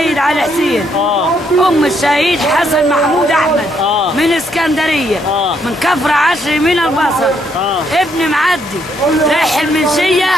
الشهيد علي حسين. آه. أم الشهيد حسن محمود أحمد. آه. من إسكندرية. آه. من كفر عشر من البصر. آه. ابن معدي. رايح المنشية.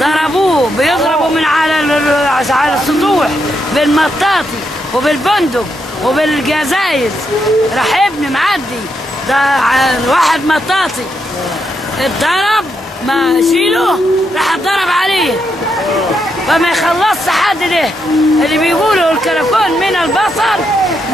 ضربوه. بيضربوا من على على السطوح. بالمطاطي وبالبندق وبالجزايز. راح ابن معدي. ده واحد مطاطي. اتضرب. ما شيله راح اتضرب عليه. فما يخلصش حد ده اللي بيقولوا الكراكون من البصر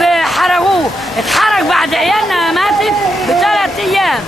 بحرقوه. اتحرق بعد عيالنا ماتت بثلاث أيام.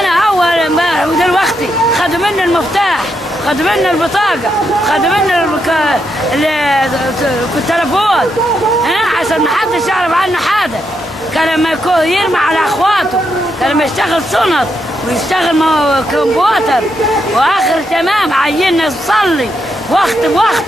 أنا أول امبارح ودلوقتي خدوا مني المفتاح خدوا مني البطاقة خدوا مني الك- ال- التليفون ها؟ عشان ما حدش يعرف عنه حاجة. كان لما يرمي على أخواته كان لما يشتغل سنط ويشتغل كمبيوتر. وآخر تمام عيننا نصلي وقت بوقت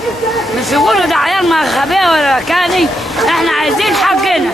مش يقولوا ده عيال ما خبيه ولا كاني إحنا عايزين حقنا.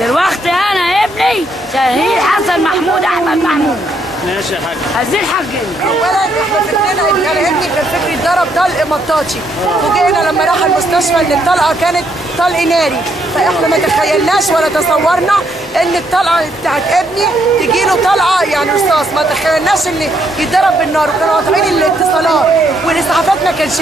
دلوقتي أنا ابني شهيد حسن محمود أحمد محمود. ماشي يا حاج. عايزين حقنا. اولا إحنا فكرنا إن أنا ابني كان فكري اتضرب طلق مطاطي. فوجئنا لما راح المستشفى إن الطلقة كانت طلق ناري. فإحنا ما تخيلناش ولا تصورنا إن الطلقة بتاعت ابني تجي له طلقة يعني رصاص ما تخيلناش إن يتضرب بالنار. وكانوا قاطعين الاتصالات والإسعافات ما كانش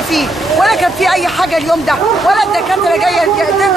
فيه ولا كان في أي حاجة اليوم ده ولا الدكاترة جاية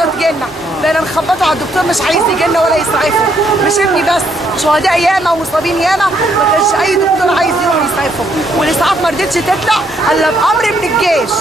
تقدر تجينا بقينا نخبطوا على الدكتور مش عايز يجينا ولا يسعفه مش ابني بس شهداء ياما ومصابين ياما ما كانش أي دكتور عايز يروح يسعفهم. والإسعاف ما رضتش تطلع إلا بأمر من الجيش.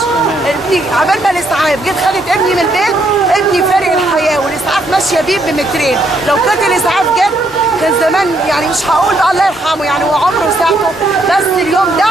ابني عبال ما الإسعاف. جيت خدت ابني من البيت. ابني فارق الحياة. والإسعاف ماشية بيه بمترين. لو كانت الإسعاف جت كان زمان يعني مش هقول الله يرحمه يعني هو عمره وساعته. بس اليوم ده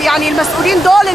يعني المسؤولين دول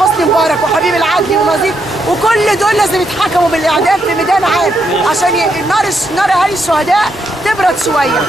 حسني مبارك وحبيب العدلي ونظيف وكل دول لازم يتحكموا بالإعدام في ميدان عام عشان نار نار أهالي الشهداء تبرد شوية.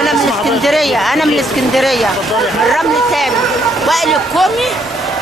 أنا من اسكندرية أنا من اسكندرية من رمل تاني وائل الكومي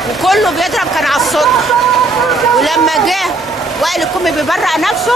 وكله بيضرب كان على السطح ولما جه وائل الكومي بيبرأ نفسه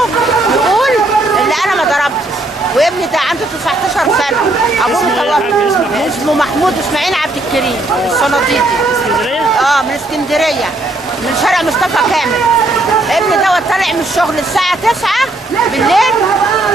يقول ان أنا ما ضربتش. وابني ده عنده 19 سنة. أبوه إيه؟ يا حاج؟ اسمه متوفى اسمه محمود إسماعيل عبد الكريم الصناديطي اسكندرية؟ آه من اسكندرية. من شارع مصطفى كامل. ابني دوت طالع من الشغل الساعة 9 بالليل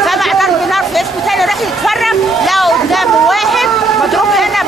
سمع ضرب نار في اسمه تاني راح يتفرج لقى قدامه واحد مضروب هنا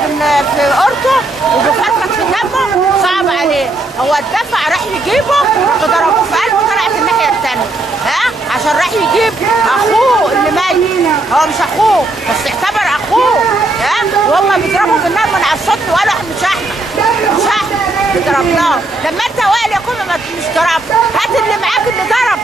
في اورته وبيفرفط في دمه صعب عليه. هو اتدفع راح يجيبه ضربوه في قلبه طلعت الناحيه الثانية ها عشان راح يجيب اخوه اللي ميت هو مش اخوه بس اعتبر اخوه ها وهم بيضربوا بالنار من على السطح وقالوا إحنا مش إحنا مش إحنا اللي ضربناه لما انت وائل يا كومي ما مش ضرب هات اللي معاك اللي ضرب.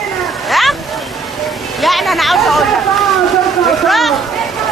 ها؟ يعني أنا عاوز أقول لك.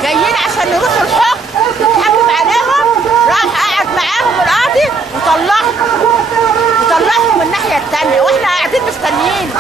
جايين عشان يروحوا الحكم. يتحكم عليهم. راح قعد معاهم القاضي وطلعهم. وطلعهم من الناحية الثانية وإحنا قاعدين مستنيين.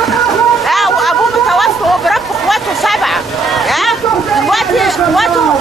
ها وأبوه متوفى وهو إخواته سبعة. ها؟ دلوقتي إخواته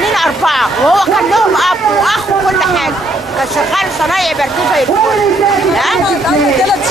تعبانين أربعة. وهو كان لهم أب وأخ وكل حاجة. كان شغال الكل ها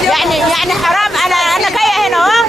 يعني يعني حرام. أنا أنا جاية هنا أهو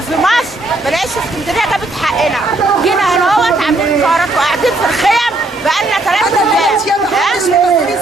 في- مصر. بلاقيش اسكندرية جابت حقنا. جينا هنا اهوت عاملين ثورات وقاعدين في الخيم بقالنا ثلاث أيام. ها؟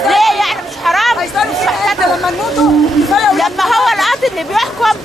ليه يعني مش حرام؟ مش لما نموتوا لما هو القاضي اللي بيحكم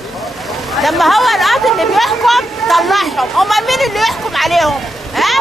لما هو القاضي اللي بيحكم طلعهم امال مين اللي يحكم عليهم ها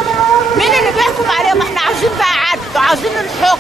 مين اللي بيحكم عليهم إحنا عاوزين بقى عدل وعاوزين الحكم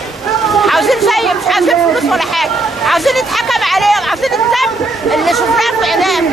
عاوزين زي مش عاوزين فلوس ولا حاجة. عاوزين يتحكم عليهم عاوزين الدم اللي شفناه في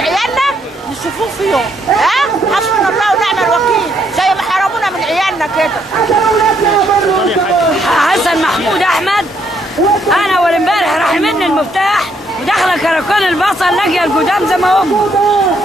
عيالنا نشوفوه فيهم ها؟ حسبنا الله ونعم الوكيل. زي ما حرمونا من عيالنا كده. حسن محمود أحمد أنا اول امبارح راح مني المفتاح وداخله كراكون البصل لاقيه القدام زي ما هم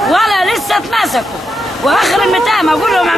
ولا لسه اتمسكوا. وآخر المتام أقول لهم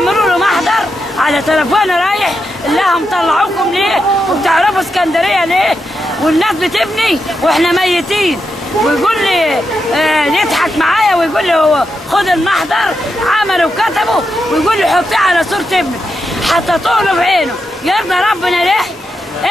على تليفوني رايح لهم طلعوكم ليه؟ وبتعرفوا اسكندرية ليه؟ والناس بتبني وإحنا ميتين. ويقول لي آه معايا ويقول لي هو خد المحضر عملوا وكتبوا ويقول لي حطيه على صوره ابنك حطيتوه له في عينه يرضى ربنا ليه؟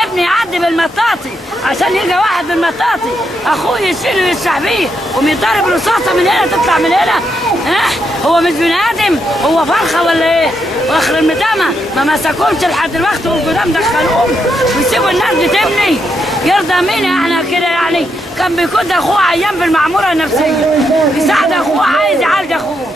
ابني يعدي بالمطاطي. عشان يلقى واحد بالمطاطي. أخوه يشيله ويسرح بيه. ويضرب رصاصة من هنا تطلع من هنا. ها؟ هو مش بني آدم. هو فرخة ولا إيه؟ واخر المدامة. ما مسكوش لحد دلوقتي والقدام دخلوهم ويسيبوا الناس بتبني يرضى مين إحنا كده يعني. كان بيكون اخوه عيان في المعموره النفسية. يساعد اخوه عايز يعالج اخوه.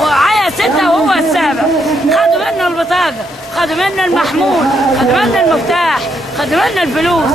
وعيا ستة وهو السابع. خدوا منه البطاقة خدوا منه المحمول خدوا منه المفتاح. خدوا منه الفلوس.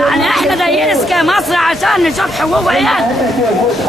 يعني إحنا جايين كمصر عشان نشوف حقوق عيالنا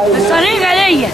بالطريقة دي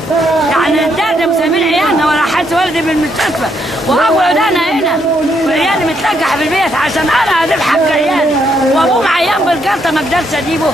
يعني ندردم مسمين عيالنا ولا حد والدي بالمستشفى. واقعد أنا هنا. وعيالي متلقح في البيت عشان أنا أجيب حق عيالي وأبوه عيان بالجلطة ما أقدرش أجيبه.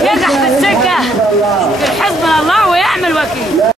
يقح في السكة. يمكن حزبنا الله ويعمل وكيل.